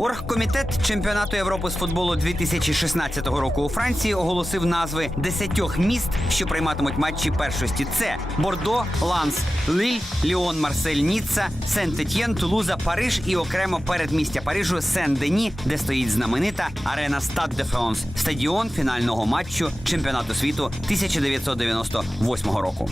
Оргкомітет чемпіонату Європи з футболу 2016 року у Франції оголосив назви десятьох міст, що прийматимуть матчі першості. Це Бордо, Ланс, Ліль, Ліон, Марсель, Ніцца, Сент-Етьєн, Тулуза, Париж і окремо передмістя Парижу Сен-Дені, де стоїть знаменита арена Стад де Франс, стадіон фінального матчу чемпіонату світу 1998 року.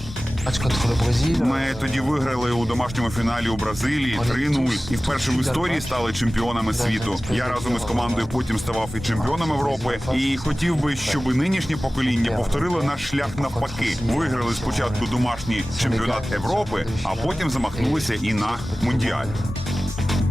Ми тоді виграли у домашньому фіналі у Бразилії 3-0 і вперше в історії стали чемпіонами світу. Я разом із командою потім ставав і чемпіоном Європи. І хотів би, щоб нинішнє покоління повторило наш шлях навпаки. Виграли спочатку домашній чемпіонат Європи, а потім замахнулися і на мундіаль.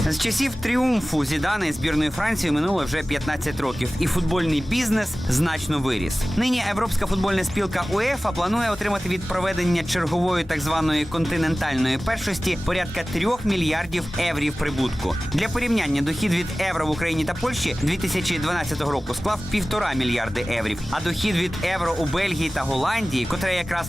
З часів тріумфу Зідана і збірної Франції минуло вже 15 років, і футбольний бізнес значно виріс. Нині Європейська футбольна спілка УЕФА планує отримати від проведення чергової так званої континентальної першості порядка 3 мільярдів еврів прибутку. Для порівняння дохід від євро в Україні та Польщі 2012 року склав півтора мільярди еврів. А дохід від євро у Бельгії та Голландії, котра якраз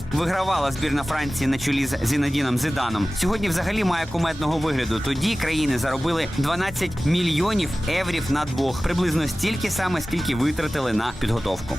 вигравала збірна Франції на чолі з Зінадіном Зиданом, сьогодні взагалі має кумедного вигляду. Тоді країни заробили 12 мільйонів еврів на двох, приблизно стільки саме, скільки витратили на підготовку.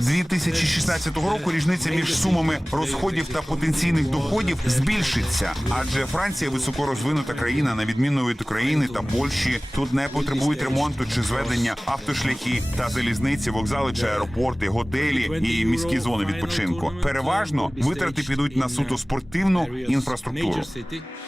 2016 року різниця між сумами розходів та потенційних доходів збільшиться, адже Франція високо розвинута країна, на відміну від України та Польщі. Тут не потребують ремонту чи зведення автошляхи та залізниці, вокзали чи аеропорти, готелі і міські зони відпочинку. Переважно витрати підуть на суто спортивну інфраструктуру.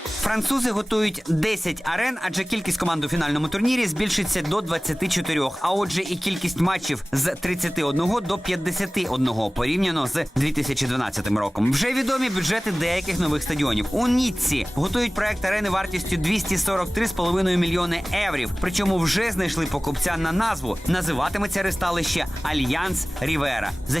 Французи готують 10 арен, адже кількість команд у фінальному турнірі збільшиться до 24, А отже, і кількість матчів з 31 до 51 порівняно з 2012 роком. Вже відомі бюджети деяких нових стадіонів. У Ніцці готують проект арени вартістю 243,5 мільйони еврів. Причому вже знайшли покупця на назву. Називатиметься ристалище Альянс Рівера, за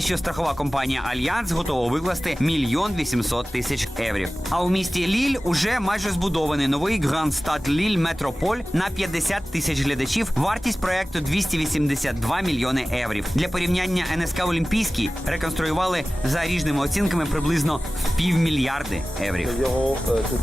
що страхова компанія Альянс готова викласти мільйон 800 тисяч еврів. А у місті Ліль уже майже збудований новий Грандстад Ліль Метрополь на 50 тисяч глядачів. Вартість проекту 282 мільйони еврів. Для порівняння НСК Олімпійський реконструювали за різними оцінками приблизно в півмільярди еврів.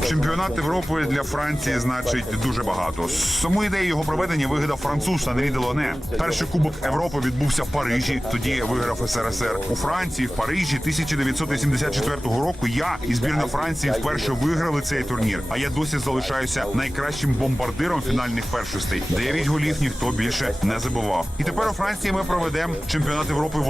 Чемпіонат Європи для Франції значить дуже багато. Саму ідею його проведення вигадав француз Анрі Делоне. Перший кубок Європи відбувся в Парижі. Тоді виграв СРСР у Франції в Парижі 1984 року. Я і збірна Франції вперше виграли цей турнір. А я досі залишаюся найкращим бомбардиром фінальних першостей. Дев'ять голів ніхто більше не забував. І тепер у Франції ми проведемо чемпіонат Європи в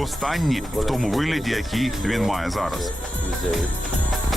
останній в тому вигляді, який він має зараз.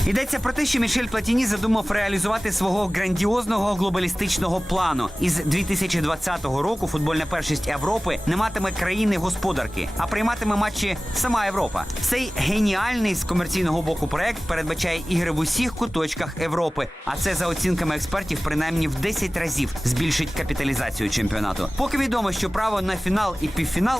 Йдеться про те, що Мішель Платіні задумав реалізувати свого грандіозного глобалістичного плану. Із 2020 року футбольна першість Європи не матиме країни господарки, а прийматиме матчі сама Європа. Цей геніальний з комерційного боку проект передбачає ігри в усіх куточках Європи. А це за оцінками експертів, принаймні в 10 разів збільшить капіталізацію чемпіонату. Поки відомо, що право на фінал і півфінал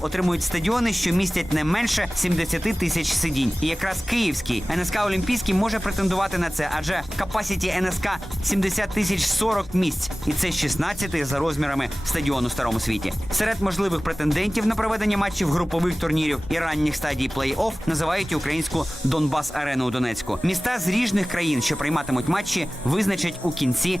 отримують стадіони, що містять не менше 70 тисяч сидінь. І якраз київський НСК Олімпійський може претендувати на це, адже капасіті НСК 70 тисяч 40 місць, і це 16 за розмірами стадіону старому світі. Серед можливих претендентів на проведення матчів групових турнірів і ранніх стадій плей-офф називають українську Донбас Арену у Донецьку. Міста з різних країн, що прийматимуть матчі, визначать у кінці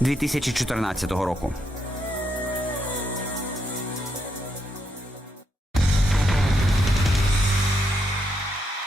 2014 року.